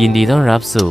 ยินดีต้อนรับสู่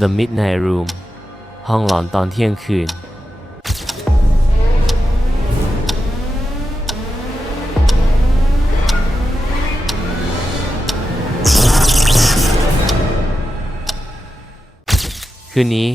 The Midnight Room ห้องหลอนตอนเที่ยงคืน คืนนี้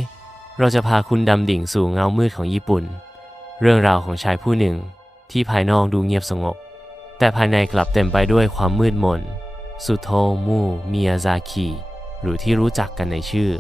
เราจะพาคุณดำดิ่งสู่เงามืดของญี่ปุ่น เรื่องราวของชายผู้หนึ่งที่ภายนอกดูเงียบสงบ แต่ภายในกลับเต็มไปด้วยความมืดมน สุโทมูมิยาซากิ หรือที่รู้จักกันในชื่อ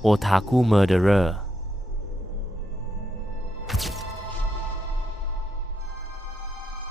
โอทาคุเมอร์เดอร์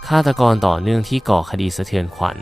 ฆาตกรต่อเนื่องที่ก่อคดีสะเทือนขวัญ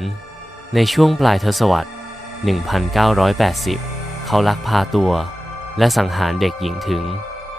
ในช่วงปลายทศวรรษ 1980 เขาลักพาตัว และสังหารเด็กหญิงถึง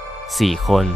4 คน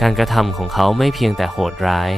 การกระทำของเขาไม่เพียงแต่โหดร้าย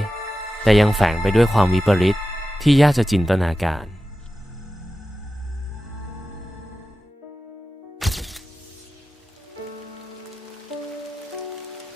แต่ยังแฝงไปด้วยความวิปริตที่ยากจะจินตนาการ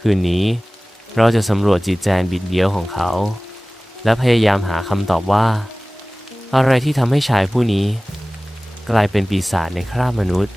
คืนนี้ เราจะสำรวจจิตใจบิดเบี้ยวของเขา และพยายามหาคำตอบว่า อะไรที่ทำให้ชายผู้นี้ กลายเป็นปีศาจในคราบมนุษย์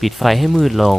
ปิดไฟให้มืดลง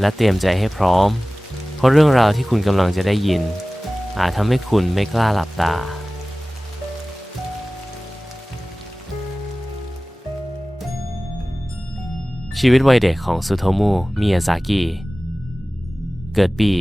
และเตรียมใจให้พร้อม เพราะเรื่องราวที่คุณกำลังจะได้ยิน อาจทำให้คุณไม่กล้าหลับตาชีวิตวัยเด็กของสุโทมุมิยาซากิ เกิดปี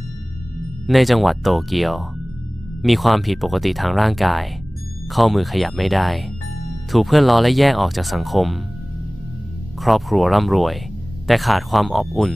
1962 ในจังหวัดโตเกียว มีความผิดปกติทางร่างกาย ข้อมือขยับไม่ได้ ถูกเพื่อนล้อและแยกออกจากสังคม ครอบครัวร่ำรวย แต่ขาดความอบอุ่น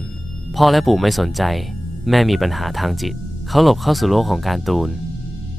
พ่อและปู่ไม่สนใจ แม่มีปัญหาทางจิต เขาหลบเข้าสู่โลกของการตูน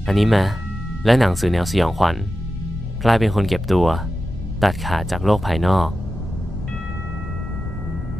อันิเมะและหนังสือแนวสยองขวัญกลายเป็นคนเก็บตัว ตัดขาดจากโลกภายนอก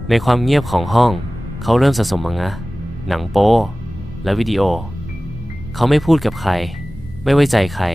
ในความเงียบของห้อง เขาเริ่มสะสมมังงะ หนังโป๊และวิดีโอ เขาไม่พูดกับใคร ไม่ไว้ใจใคร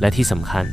และที่สำคัญ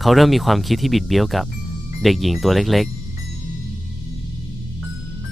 เขาเริ่มมีความคิดที่บิดเบี้ยวกับเด็กหญิงตัวเล็ก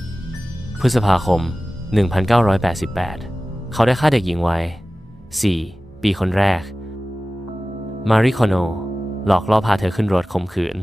ๆ พฤษภาคม 1988 เขาได้ฆ่าเด็กหญิงวัย 4 ปีคนแรก มาริคโน หลอกล่อพาเธอขึ้นรถข่มขืน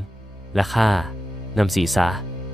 และฆ่านำศีรษะ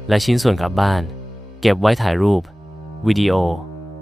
และชิ้นส่วนกลับบ้าน เก็บไว้ถ่ายรูป วิดีโอ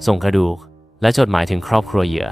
ส่งกระดูก และจดหมายถึงครอบครัวเหยื่อ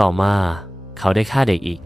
ต่อมาเขาได้ฆ่าเด็กอีก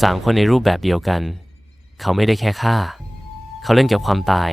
สามคนในรูปแบบเดียวกัน เขาไม่ได้แค่ฆ่า เขาเล่นกับความตาย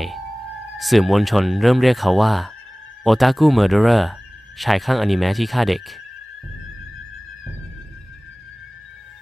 สื่อมวลชนเริ่มเรียกเขาว่าโอตาคุเมอร์เดอร์ชายข้างอนิเมะที่ฆ่าเด็ก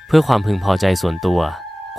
เพื่อความพึงพอใจส่วนตัว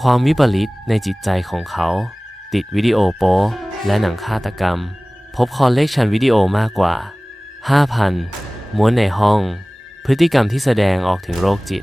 ความวิปริตในจิตใจของเขา ติดวิดีโอโป๊และหนังฆาตกรรม พบคอลเลกชันวิดีโอมากกว่า 5,000 ม้วนในห้อง พฤติกรรมที่แสดงออกถึงโรคจิต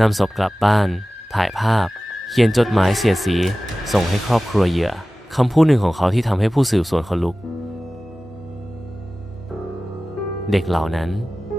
นำศพกลับบ้าน ถ่ายภาพ เขียนจดหมายเสียดสี ส่งให้ครอบครัวเหยื่อคำพูดหนึ่งของเขาที่ทำให้ผู้สืบสวนคนลุก เด็กเหล่านั้น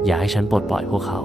อย่าให้ฉันปลดปล่อยพวกเขา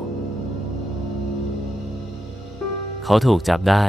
เขาถูกจับได้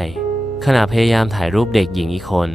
ขณะพยายามถ่ายรูปเด็กหญิงอีกคน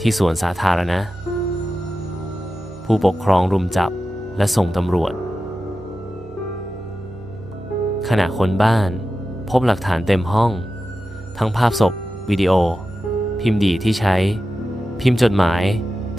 ที่สวนสาธารณะ ผู้ปกครองรุมจับและส่งตำรวจ ขณะคนบ้าน พบหลักฐานเต็มห้อง ทั้งภาพศพ วิดีโอ พิมพ์ดีที่ใช้ พิมพ์จดหมาย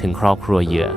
ถึงครอบครัวเหยื่อ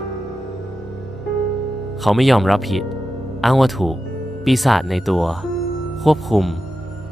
เขาไม่ยอมรับผิด อ้างว่าถูก ปีศาจในตัว ควบคุม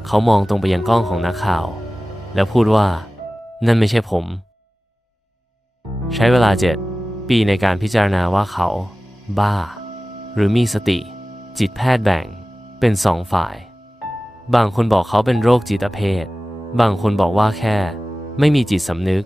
เขามองตรงไปยังกล้องของนักข่าว แล้วพูดว่า นั่นไม่ใช่ผม ใช้เวลาเจ็ดปีในการพิจารณาว่าเขา บ้า หรือมีสติ จิตแพทย์แบ่งเป็นสองฝ่าย บางคนบอกเขาเป็นโรคจิตเภท บางคนบอกว่าแค่ ไม่มีจิตสำนึก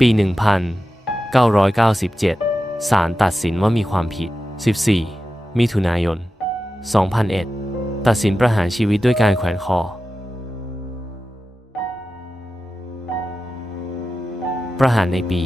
ปี 1997ศาลตัดสินว่ามีความผิด 14 มิถุนายน 2001 ตัดสินประหารชีวิตด้วยการแขวนคอ ประหารในปี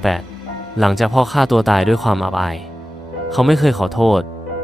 2008 หลังจากพ่อฆ่าตัวตายด้วยความอับอาย เขาไม่เคยขอโทษ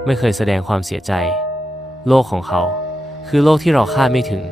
ไม่เคยแสดงความเสียใจ โลกของเขาคือโลกที่เราคาดไม่ถึง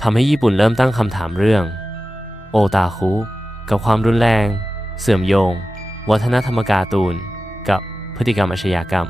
ทำให้ญี่ปุ่นเริ่มตั้งคำถามเรื่อง โอตาคุกับความรุนแรง เสื่อมโยง วัฒนธรรมการ์ตูน กับพฤติกรรมอาชญากรรม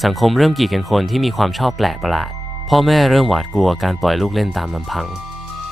สังคมเริ่มกีดกันคนที่มีความชอบแปลกประหลาด พ่อแม่เริ่มหวาดกลัวการปล่อยลูกเล่นตามลำพัง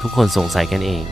ทุกคนสงสัยกันเอง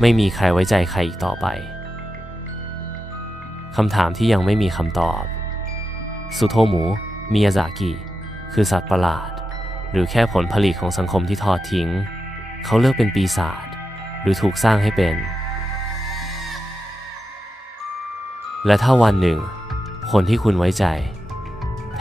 ไม่มีใครไว้ใจใครอีกต่อไปคำถามที่ยังไม่มีคำตอบ สุโธมุมิยาซากิ คือสัตว์ประหลาด หรือแค่ผลผลิตของสังคมที่ทอดทิ้ง เขาเลือกเป็นปีศาจหรือถูกสร้างให้เป็น และถ้าวันหนึ่ง คนที่คุณไว้ใจ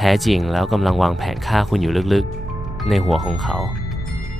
ท้จริงแล้วกำลังวางแผนฆ่าคุณอยู่ลึกๆ ในหัวของเขา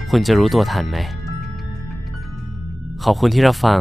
คุณจะรู้ตัวทันไหม ขอบคุณที่รับฟัง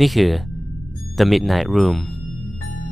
นี่คือ The Midnight Room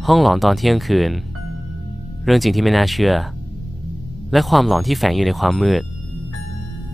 ห้องหลอนตอนเที่ยงคืน เรื่องจริงที่ไม่น่าเชื่อ และความหลอนที่แฝงอยู่ในความมืด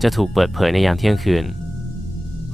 จะถูกเปิดเผยในยามเที่ยงคืน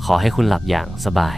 ขอให้คุณหลับอย่างสบาย